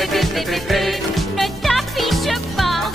Ne t'affiche pas.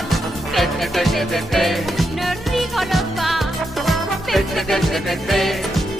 Ne rigole pas.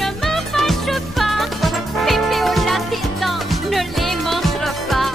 Ne me fâche pas. Pépé au latin, ne les montre pas.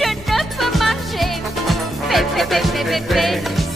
Je ne peux marcher.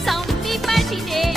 Sans m'imaginer.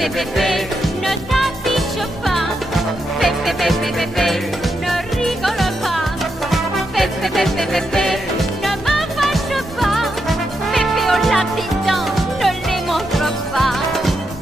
Pépépépé, ne t'affiche pas. Pépépépé, ne rigole pas. Pépépépé, ne m'affiche pas. Pépé au latin, ne les montre pas.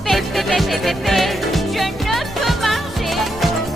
Pépépépé, je ne peux manger.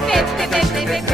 marcher. Pépépépé.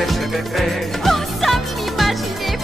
Pepe, Pepe. Pensable l'imaginer,